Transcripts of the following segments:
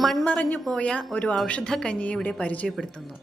മൺമറഞ്ഞു പോയ ഒരു ഔഷധ കഞ്ഞിയെ ഇവിടെ പരിചയപ്പെടുത്തുന്നു.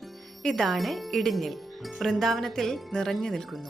ഇതാണ് ഇടിഞ്ഞിൽ. വൃന്ദാവനത്തിൽ നിറഞ്ഞു നിൽക്കുന്നു.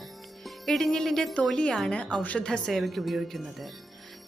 ഇടിഞ്ഞിലിന്റെ തൊലിയാണ് ഔഷധ സേവയ്ക്ക് ഉപയോഗിക്കുന്നത്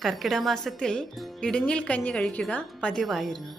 കർക്കിടമാസത്തിൽ ഇടിഞ്ഞിൽ കഞ്ഞി കഴിക്കുക പതിവായിരുന്നു.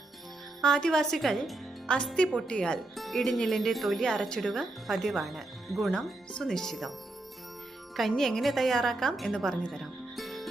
ആദിവാസികൾ അസ്ഥി പൊട്ടിയാൽ ഇടിഞ്ഞിലിന്റെ തൊലി അരച്ചിടുക പതിവാണ്. ഗുണം സുനിശ്ചിതം. കഞ്ഞി എങ്ങനെ തയ്യാറാക്കാം എന്ന് പറഞ്ഞു തരാം.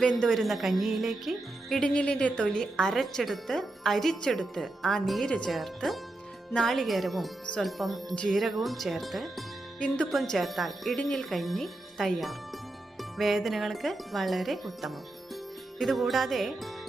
വെന്തുവരുന്ന കഞ്ഞിയിലേക്ക് ഇടിഞ്ഞിലിന്റെ തൊലി അരച്ചെടുത്ത് അരിച്ചെടുത്ത് ആ നീര് ചേർത്ത് നാളികേരവും സ്വല്പം ജീരകവും ചേർത്ത് ഇന്ദുപ്പം ചേർത്താൽ ഇടിഞ്ഞിൽ കഞ്ഞി തയ്യാർ. വേദനകൾക്ക് വളരെ ഉത്തമം. ഇതുകൂടാതെ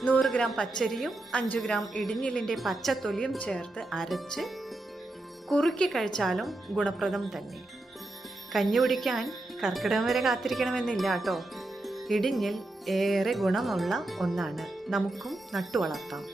നൂറ് ഗ്രാം പച്ചരിയും അഞ്ച് ഗ്രാം ഇടിഞ്ഞിലിന്റെ പച്ചത്തൊലിയും ചേർത്ത് അരച്ച് കുറുക്കി കഴിച്ചാലും ഗുണപ്രദം തന്നെ. കഞ്ഞി കുടിക്കാൻ കർക്കിടകം വരെ കാത്തിരിക്കണമെന്നില്ല കേട്ടോ. ഇടിഞ്ഞിൽ ഏറെ ഗുണമുള്ള ഒന്നാണ്. നമുക്കും നട്ടുവളർത്താം.